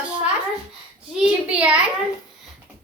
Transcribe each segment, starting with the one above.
arkadaşlar. JBL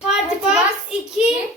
Party Box Box 2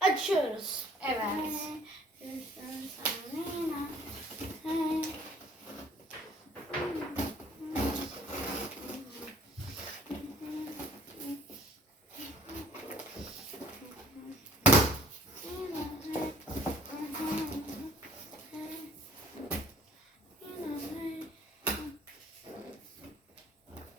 açıyoruz. Evet. Burayı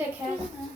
da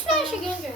Bütün her şey yaptı.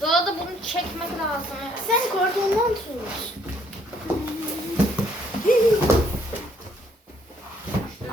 Daha da bunu çekmek lazım. Sen kordondan tut.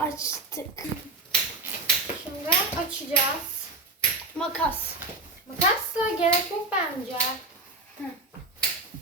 Açtık. Şimdi açacağız. Makas. Makas da gerek yok bence.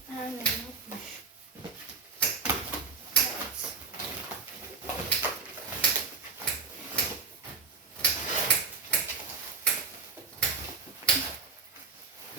Aynen yokmuş. Evet.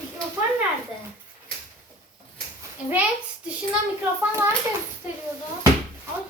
Mikrofon nerede? Evet, dışında mikrofon var gösteriyordu. Al.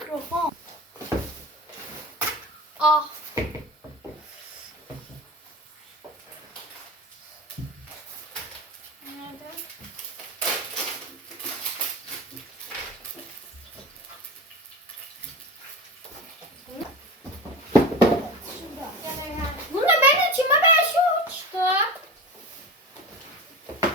Mikrofon. Ah.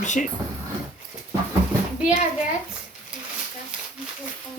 Bir şey Bir adet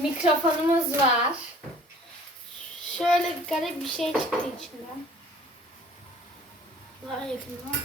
mikrofonumuz var. Şöyle garip bir şey çıktı içinden. Daha yakından.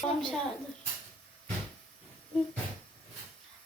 Tamam çağırdır.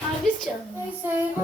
Ay biz çalalım. They say,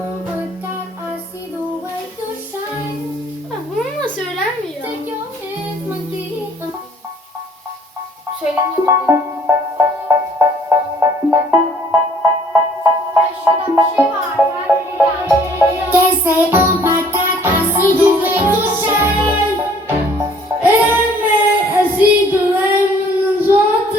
şurada bir şey var.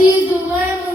всі думаємо.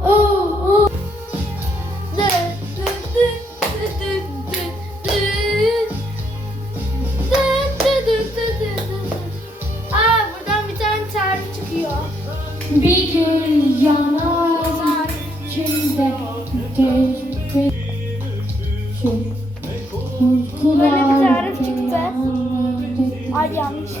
Yanlış şey.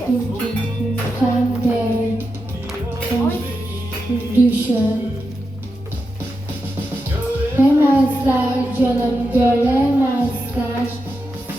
De düşün Demezler canım göremezler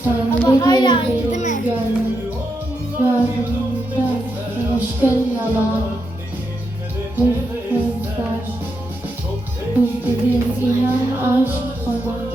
Sen Ama de hala aynı değil mi? gönlüm Gözümde aşkın yalan Hırsızlar Hırsızın inan aşk bana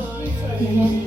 Yine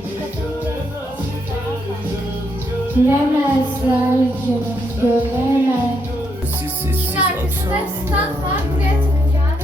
Bilemezler canım göremez. Siz sessiz Şimdi arkasında stand var. Buraya takacağız.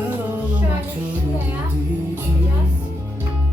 Şöyle ağlamak.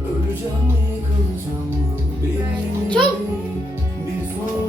Öleceğim mi kalacağım mı benim Çok-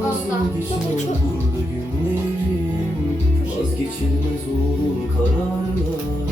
Allah, çok- çok- burada günlerim Vazgeçilmez olur kararlar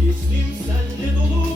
Geçtim senle dolu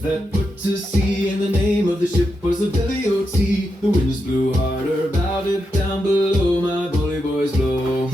That put to sea and the name of the ship was the Billy O.T. The winds blew harder about it down below. My bully boys blow.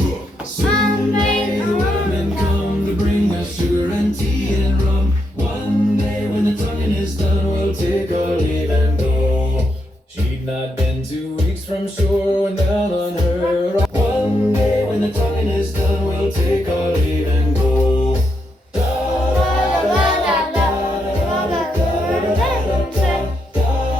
Soon